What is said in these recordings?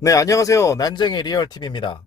네, 안녕하세요. 난쟁이 리얼팀입니다.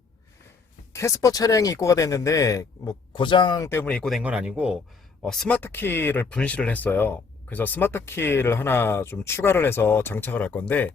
캐스퍼 차량이 입고가 됐는데, 뭐, 고장 때문에 입고된 건 아니고, 어, 스마트 키를 분실을 했어요. 그래서 스마트 키를 하나 좀 추가를 해서 장착을 할 건데,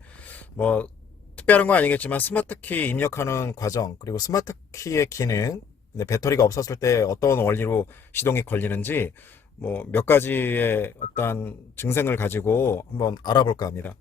뭐, 특별한 건 아니겠지만, 스마트 키 입력하는 과정, 그리고 스마트 키의 기능, 네, 배터리가 없었을 때 어떤 원리로 시동이 걸리는지, 뭐, 몇 가지의 어떤 증상을 가지고 한번 알아볼까 합니다.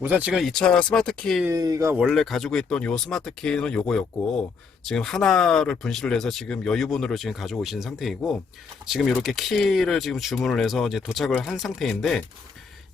우선 지금 이 차 스마트 키가 원래 가지고 있던 요 스마트 키는 요거였고 지금 하나를 분실을 해서 지금 여유분으로 지금 가지고 오신 상태이고 지금 이렇게 키를 지금 주문을 해서 이제 도착을 한 상태인데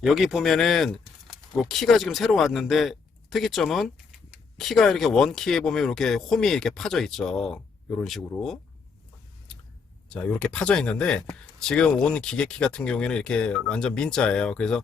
여기 보면은 그 키가 지금 새로 왔는데 특이점은 키가 이렇게 원키에 보면 이렇게 홈이 이렇게 파져 있죠. 이런 식으로 자 이렇게 파져 있는데 지금 온 기계키 같은 경우에는 이렇게 완전 민자예요. 그래서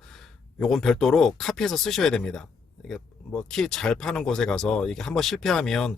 요건 별도로 카피해서 쓰셔야 됩니다. 이게 뭐 키 잘 파는 곳에 가서 이게 한번 실패하면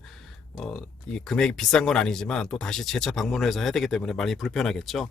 어, 이 금액이 비싼 건 아니지만 또 다시 재차 방문을 해서 해야 되기 때문에 많이 불편하겠죠.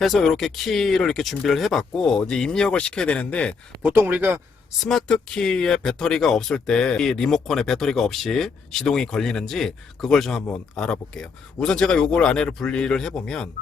해서 이렇게 키를 이렇게 준비를 해봤고 이제 입력을 시켜야 되는데 보통 우리가 스마트 키에 배터리가 없을 때 이 리모컨에 배터리가 없이 시동이 걸리는지 그걸 좀 한번 알아볼게요. 우선 제가 요걸 안에를 분리를 해보면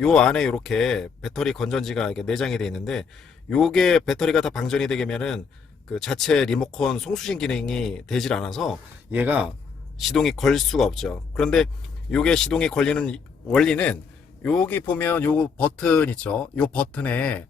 요 안에 이렇게 배터리 건전지가 이렇게 내장이 되어 있는데 요게 배터리가 다 방전이 되면은 그 자체 리모컨 송수신 기능이 되질 않아서 얘가 시동이 걸 수가 없죠. 그런데 요게 시동이 걸리는 원리는 여기 보면 요 버튼 있죠. 요 버튼에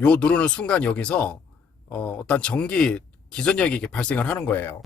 요 누르는 순간 여기서 어, 어떤 전기 기전력이 이게 발생을 하는 거예요.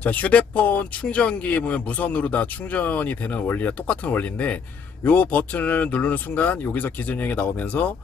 자, 휴대폰 충전기 보면 무선으로 다 충전이 되는 원리와 똑같은 원리인데 요 버튼을 누르는 순간 여기서 기전력이 나오면서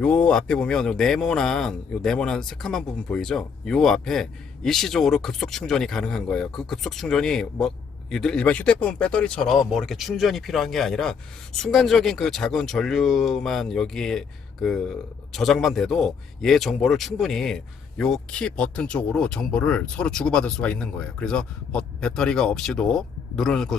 요 앞에 보면 요 네모난 요 네모난 새카만 부분 보이죠? 요 앞에 일시적으로 급속 충전이 가능한 거예요. 그 급속 충전이 뭐 일반 휴대폰 배터리처럼 뭐 이렇게 충전이 필요한 게 아니라 순간적인 그 작은 전류만 여기에 그 저장만 돼도 얘 정보를 충분히 요 키 버튼 쪽으로 정보를 서로 주고받을 수가 있는 거예요. 그래서 버- 배터리가 없이도 누르는 그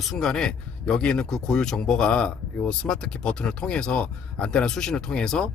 순간에 여기 있는 그 고유 정보가 요 스마트 키 버튼을 통해서 안테나 수신을 통해서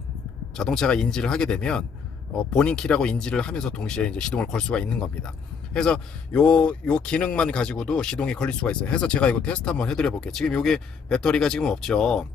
자동차가 인지를 하게 되면 어, 본인 키라고 인지를 하면서 동시에 이제 시동을 걸 수가 있는 겁니다. 그래서 요, 요 기능만 가지고도 시동이 걸릴 수가 있어요. 해서 제가 이거 테스트 한번 해드려 볼게요. 지금 요게 배터리가 지금 없죠.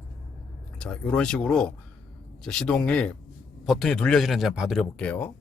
자, 요런 식으로 시동이 버튼이 눌려지는지 한번 봐드려 볼게요.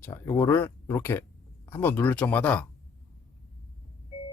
자, 요거를 이렇게 한번 누를 적마다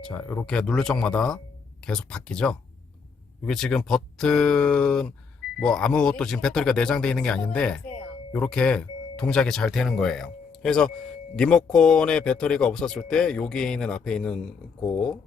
자, 이렇게 누를 적마다 계속 바뀌죠. 이게 지금 버튼 뭐 아무것도 지금 배터리가 내장되어 있는 게 아닌데 이렇게 동작이 잘 되는 거예요. 그래서 리모컨에 배터리가 없었을 때 여기 있는 앞에 있는 그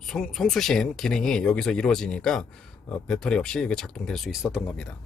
송, 송수신 기능이 여기서 이루어지니까 어, 배터리 없이 이게 작동될 수 있었던 겁니다.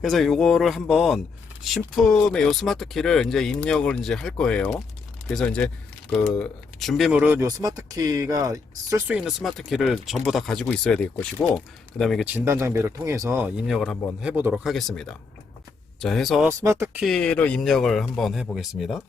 그래서 요거를 한번 신품의 요 스마트 키를 이제 입력을 이제 할 거예요. 그래서 이제 그 준비물은 요 스마트 키가 쓸 수 있는 스마트 키를 전부 다 가지고 있어야 될 것이고 그 다음에 그 진단 장비를 통해서 입력을 한번 해보도록 하겠습니다. 자, 해서 스마트 키를 입력을 한번 해보겠습니다.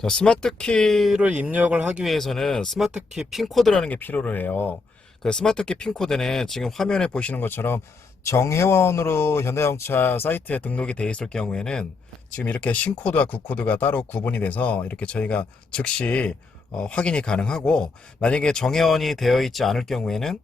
자, 스마트 키를 입력을 하기 위해서는 스마트 키 핀 코드라는 게 필요로 해요. 그 스마트 키 핀 코드는 지금 화면에 보시는 것처럼 정회원으로 현대자동차 사이트에 등록이 돼 있을 경우에는 지금 이렇게 신코드와 구코드가 따로 구분이 돼서 이렇게 저희가 즉시 어, 확인이 가능하고 만약에 정회원이 되어 있지 않을 경우에는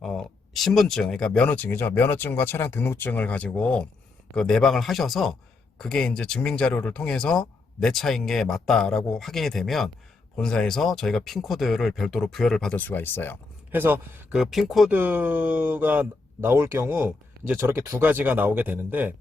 어, 신분증, 그러니까 면허증이죠. 면허증과 차량 등록증을 가지고 그 내방을 하셔서 그게 이제 증명 자료를 통해서 내 차인 게 맞다라고 확인이 되면 본사에서 저희가 핀 코드를 별도로 부여를 받을 수가 있어요. 그래서 그 핀 코드가 나올 경우 이제 저렇게 두 가지가 나오게 되는데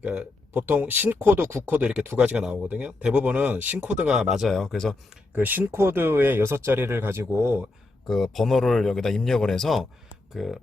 그 보통 신코드, 구코드 이렇게 두 가지가 나오거든요. 대부분은 신코드가 맞아요. 그래서 그 신코드의 여섯 자리를 가지고 그 번호를 여기다 입력을 해서 그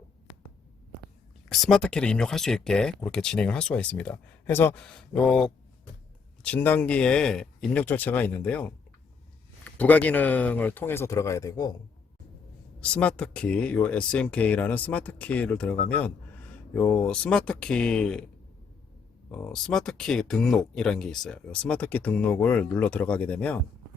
스마트 키를 입력할 수 있게 그렇게 진행을 할 수가 있습니다. 그래서 요 진단기에 입력 절차가 있는데요. 부가 기능을 통해서 들어가야 되고 스마트 키, 요 SMK라는 스마트 키를 들어가면 요 스마트 키 어, 스마트 키 등록이라는 게 있어요. 요 스마트 키 등록을 눌러 들어가게 되면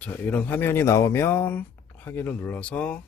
자, 이런 화면이 나오면 확인을 눌러서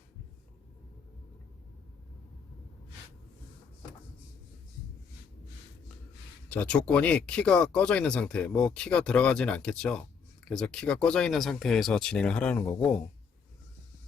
자, 조건이 키가 꺼져 있는 상태. 뭐 키가 들어가지는 않겠죠. 그래서 키가 꺼져 있는 상태에서 진행을 하라는 거고.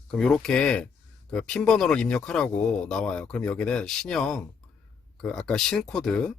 그럼 이렇게 그 핀 번호를 입력하라고 나와요. 그럼 여기에 신형 그 아까 신 코드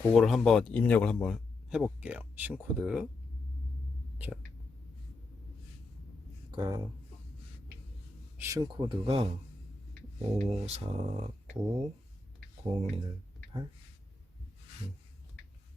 그거를 한번 입력을 한번 해볼게요. 신 코드. 자, 그러니까 신 코드가 549018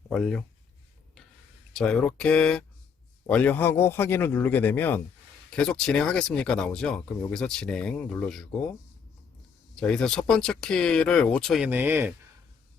완료. 자, 이렇게 완료하고 확인을 누르게 되면 계속 진행하겠습니까 나오죠? 그럼 여기서 진행 눌러주고 자, 여기서 첫 번째 키를 5초 이내에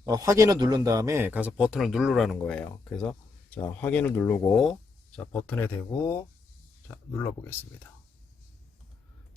어, 확인을 누른 다음에 가서 버튼을 누르라는 거예요. 그래서 자, 확인을 누르고 자, 버튼에 대고 자, 눌러 보겠습니다.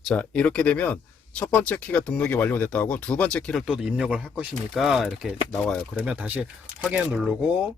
자, 이렇게 되면 첫 번째 키가 등록이 완료됐다고 두 번째 키를 또 입력을 할 것입니까? 이렇게 나와요. 그러면 다시 확인 누르고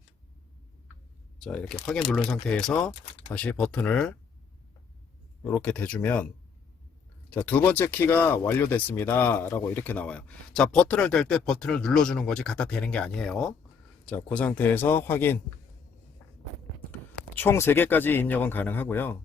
자, 이렇게 확인 누른 상태에서 다시 버튼을 이렇게 대주면 자, 두 번째 키가 완료됐습니다. 라고 이렇게 나와요. 자, 버튼을 댈 때 버튼을 눌러주는 거지 갖다 대는 게 아니에요. 자, 그 상태에서 확인. 총 3개까지 입력은 가능하고요.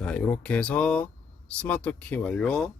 자, 이렇게 해서 스마트 키 완료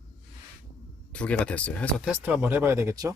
두 개가 됐어요. 해서 테스트를 한번 해봐야 되겠죠?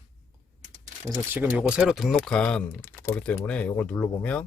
그래서 지금 요거 새로 등록한 거기 때문에 요걸 눌러보면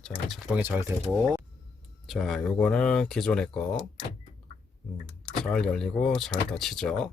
자, 작동이 잘 되고 자, 요거는 기존의 거. 음, 잘 열리고 잘 닫히죠.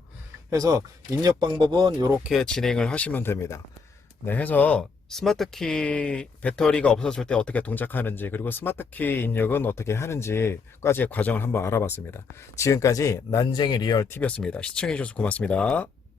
해서 입력 방법은 이렇게 진행을 하시면 됩니다. 네, 해서 스마트 키 배터리가 없어질 때 어떻게 동작하는지 그리고 스마트 키 입력은 어떻게 하는지까지의 과정을 한번 알아봤습니다. 지금까지 난쟁이 리얼 TV였습니다. 시청해 주셔서 고맙습니다.